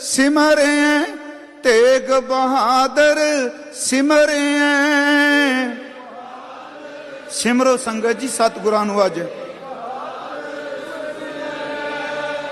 ਸਿਮਰਿਐ ਤੇਗ ਬਹਾਦਰ ਸਿਮਰਿਐ ਸਿਮਰੋ ਸੰਗਤ ਜੀ, ਸਤਿਗੁਰਾਂ ਨੂੰ ਅੱਜ।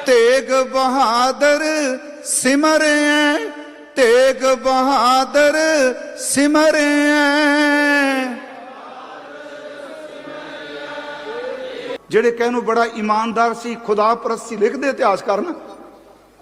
ਤੇਗ ਬਹਾਦਰ ਸਿਮਰਿਐ ਤੇਗ ਬਹਾਦਰ ਸਿਮਰਿਐ ਜਿਹੜੇ ਕਹਿਣ ਨੂੰ ਬੜਾ ਇਮਾਨਦਾਰ ਸੀ, ਖੁਦਾ ਪ੍ਰਸਤ ਸੀ ਲਿਖਦੇ ਇਤਿਹਾਸਕਾਰ ਨਾ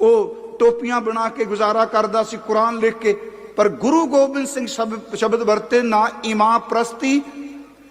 ਉਹ ਟੋਪੀਆਂ ਬਣਾ ਕੇ ਗੁਜ਼ਾਰਾ ਕਰਦਾ ਸੀ ਕੁਰਾਨ ਲਿਖ ਕੇ, ਪਰ ਗੁਰੂ ਗੋਬਿੰਦ ਸਿੰਘ ਸ਼ਬਦ ਵਰਤੇ ਨਾ ਇਮਾਮ ਪ੍ਰਸਤੀ,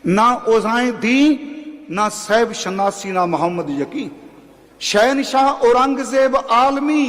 ਨਾ ਉਜ਼ਾਏ ਦੀ ਨਾ ਸਹਿਬ ਸ਼ਨਾਸੀ, ਨਾ ਮੁਹੰਮਦ ਯਕੀ ਸ਼ਹਿਨशाह ਔਰੰਗਜ਼ੇਬ ਆਲਮੀ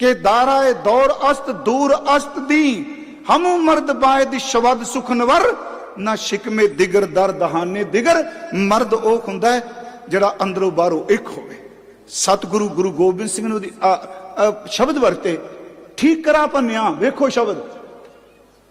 ਕੇ ਦਾਰਾਏ ਦੌਰ ਅਸਤ, ਦੂਰ ਅਸਤ ਦੀ, ਹਮ ਮਰਦ ਬਾਇਦ ਸ਼ਵਦ ਸੁਖਨਵਰ, ਨਾ ਸ਼ਿਕਮੇ ਦਿਗਰ ਦਰ ਦਹਾਨੇ ਦਿਗਰ, ਮਰਦ ਉਹ ਹੁੰਦਾ ਹੈ ਜਿਹੜਾ ਅੰਦਰੋਂ ਬਾਹਰੋਂ ਇੱਕ ਹੋਵੇ। ਸਤਿਗੁਰੂ ਗੁਰੂ ਗੋਬਿੰਦ ਸਿੰਘ ਨੂੰ ਦੀ ਸ਼ਬਦ ਵਰਤੇ। ਠੀਕ ਕਰਾ ਪੰਨਿਆ ਵੇਖੋ ਸ਼ਬਦ।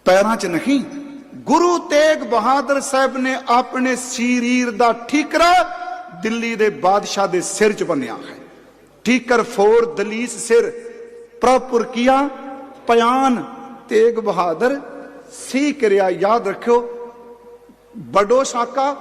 ਪੈਰਾਂ 'ਚ ਨਹੀਂ। ਗੁਰੂ ਤੇਗ ਬਹਾਦਰ ਸਾਹਿਬ ਨੇ ਆਪਣੇ ਸਰੀਰ ਦਾ ਠੀਕਰਾ ਦਿੱਲੀ ਦੇ ਬਾਦਸ਼ਾਹ ਦੇ ਸਿਰ 'ਚ ਬੰਨਿਆ ਹੈ। ਠੀਕਰ ਫੋਰ ਦਲੀਸ ਸਿਰ ਪ੍ਰਪੁਰ ਕੀਆ, ਪਿਆਨ ਤੇਗ ਬਹਾਦਰ ਸੀ ਕਰਿਆ ਯਾਦ ਰੱਖਿਓ। ਬੜੋ ਸਾਕਾ,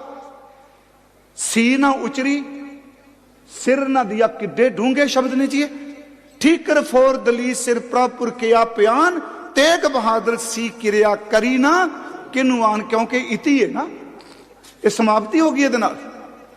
ਸੀ ਨਾ ਉਚਰੀ, ਸਿਰ ਨਾ ਦਿਆ, ਕਿੱਡੇ ਢੂੰਗੇ ਸ਼ਬਦ ਨੇ ਜੀ ਇਹ। ਠੀਕਰ ਫੋਰ ਦਲੀ ਸਿਰ ਪ੍ਰਪੁਰ ਕਿਆ ਪਿਆਨ, ਤੇਗ ਬਹਾਦਰ ਸੀ ਕਿਰਿਆ ਕਰੀ ਨਾ, ਕਿਨੂੰ ਆਨ, ਕਿਉਂਕਿ ਇਤੀ ਹੈ ਇਹ ਸਮਾਪਤੀ ਹੋ ਗਈ ਇਹਦੇ ਨਾਲ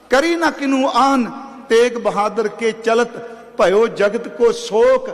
ਕਰੀ ਨਾ ਕਿਨੂੰ ਆਨ, ਤੇਗ ਬਹਾਦਰ ਕੇ ਚਲਤ, ਭਇਓ ਜਗਤ ਕੋ ਸ਼ੋਕ,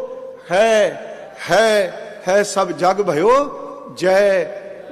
ਹੈ ਹੈ ਹੈ ਸਭ ਜਗ ਭਇਓ, ਜੈ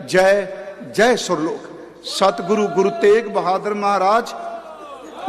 ਜੈ ਜੈ ਸੁਰਲੋਕ ਸਤਿਗੁਰੂ ਗੁਰੂ ਤੇਗ ਬਹਾਦਰ ਮਹਾਰਾਜ,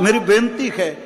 ਮੇਰੀ ਬੇਨਤੀ ਹੈ,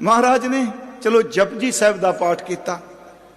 ਮਹਾਰਾਜ ਨੇ ਚਲੋ ਜਪਜੀ ਸਾਹਿਬ ਦਾ ਪਾਠ ਕੀਤਾ।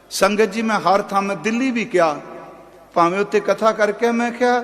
ਸੰਗਤ ਜੀ, ਮੈਂ ਹਰ ਥਾਂ, ਮੈਂ ਦਿੱਲੀ ਵੀ ਕਿਹਾ ਭਾਵੇਂ ਉੱਤੇ ਕਥਾ ਕਰਕੇ ਮੈਂ ਕਿਹਾ,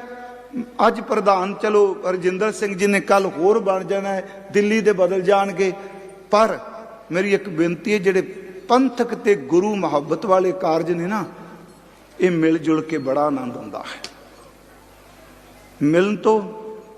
ਅੱਜ ਪ੍ਰਧਾਨ ਚਲੋ ਰਜਿੰਦਰ ਸਿੰਘ ਜੀ ਨੇ ਕੱਲ ਹੋਰ ਬਣ ਜਾਣਾ ਹੈ, ਦਿੱਲੀ ਦੇ ਬਦਲ ਜਾਣਗੇ। ਪਰ ਮੇਰੀ ਇੱਕ ਬੇਨਤੀ ਹੈ, ਜਿਹੜੇ ਪੰਥਕ ਤੇ ਗੁਰੂ ਮੁਹੱਬਤ ਵਾਲੇ ਕਾਰਜ ਨੇ ਨਾ, ਇਹ ਮਿਲ ਜੁਲ ਕੇ ਬੜਾ ਆਨੰਦ ਹੁੰਦਾ ਹੈ। ਮਿਲਣ ਤੋਂ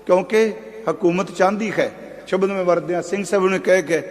ਕਿਉਂਕਿ ਹਕੂਮਤ ਚਾਹੁੰਦੀ ਹੈ। ਸ਼ਬਦ ਮੈਂ ਵਰਦਿਆਂ, ਸਿੰਘ ਸਾਹਿਬ ਨੇ ਕਹਿ ਕੇ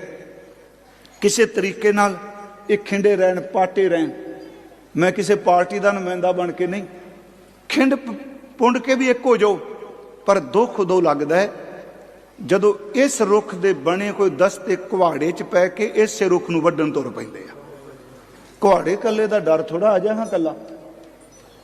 ਕਿਸੇ ਤਰੀਕੇ ਨਾਲ ਇਹ ਖਿੰਡੇ ਰਹਿਣ, ਪਾਟੇ ਰਹਿਣ। ਮੈਂ ਕਿਸੇ ਪਾਰਟੀ ਦਾ ਨੁਮਾਇੰਦਾ ਬਣ ਕੇ ਨਹੀਂ। ਖਿੰਡ ਪ- ਪੁੰਡ ਕੇ ਵੀ ਇੱਕ ਹੋ ਜਾਓ, ਪਰ ਦੁੱਖ ਉਦੋਂ ਲੱਗਦਾ ਹੈ ਜਦੋਂ ਇਸ ਰੁੱਖ ਦੇ ਬਣੇ ਕੋਈ ਦਸਤੇ ਕੁਹਾੜੇ 'ਚ ਪੈ ਕੇ ਇਸੇ ਰੁੱਖ ਨੂੰ ਵੱਢਣ ਤੁਰ ਪੈਂਦੇ ਆ। ਕੁਹਾੜੇ ਕੱਲੇ ਦਾ ਡਰ ਥੋੜਾ ਆ ਜਾ ਹਾਂ ਕੱਲਾ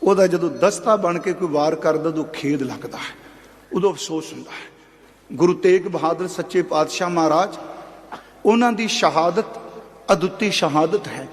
ਉਹਦਾ ਜਦੋਂ ਦਸਤਾ ਬਣ ਕੇ ਕੋਈ ਵਾਰ ਕਰਦਾ ਉਦੋਂ ਖੇਦ ਲੱਗਦਾ ਹੈ। ਉਦੋਂ ਅਫਸੋਸ ਹੁੰਦਾ ਹੈ। ਗੁਰੂ ਤੇਗ ਬਹਾਦਰ ਸੱਚੇ ਪਾਤਸ਼ਾਹ ਮਹਾਰਾਜ ਉਹਨਾਂ ਦੀ ਸ਼ਹਾਦਤ ਅਦੁੱਤੀ ਸ਼ਹਾਦਤ ਹੈ।